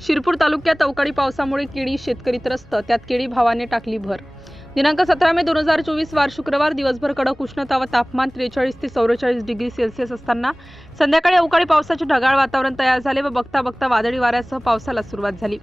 शिरपूर तालुक्यात अवकाळी पावसामुळे केळी शेतकरी त्रस्त त्यात केळी भावाने टाकली भर. दिनांक सतरा मे दोन हजार चोवीस वार शुक्रवार दिवसभर कडक उष्णता व तापमान त्रेचाळीस ते चौवेचाळीस डिग्री सेल्सिअस असताना संध्याकाळी अवकाळी पावसाचे ढगाळ वातावरण तयार झाले व बघता बघता वादळी वाऱ्यासह पावसाला सुरुवात झाली.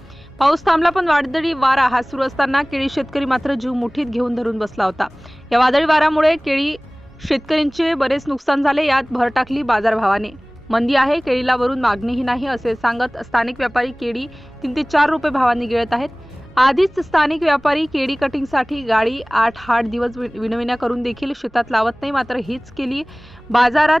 पाऊस थांबला पण वादळी वारा हा सुरू असताना केळी शेतकरी मात्र जीव मुठीत घेऊन धरून बसला होता. या वादळी वाऱ्यामुळे केळी शेतकऱ्यांचे बरेच नुकसान झाले यात भर टाकली बाजारभावाने. मंदी आहे केळीला वरून मागणीही नाही असे सांगत स्थानिक व्यापारी केळी तीन ते चार रुपये भावांनी गिळत आहेत. आधीच स्थानिक व्यापारी केळी कटिंगसाठी गाडी आठ आठ दिवस वि- विनविण्या करून देखील शेतात लावत नाही मात्र हीच केली. बाजारात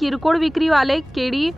किरकोळ विक्रीवाले केळी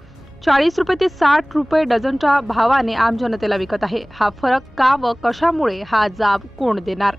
चाळीस रुपये ते साठ रुपये डझनच्या भावाने आम जनतेला विकत आहे. हा फरक का व कशामुळे हा जाब कोण देणार?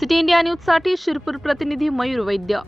सिटी इंडिया न्यूजसाठी शिरपूर प्रतिनिधी मयूर वैद्य.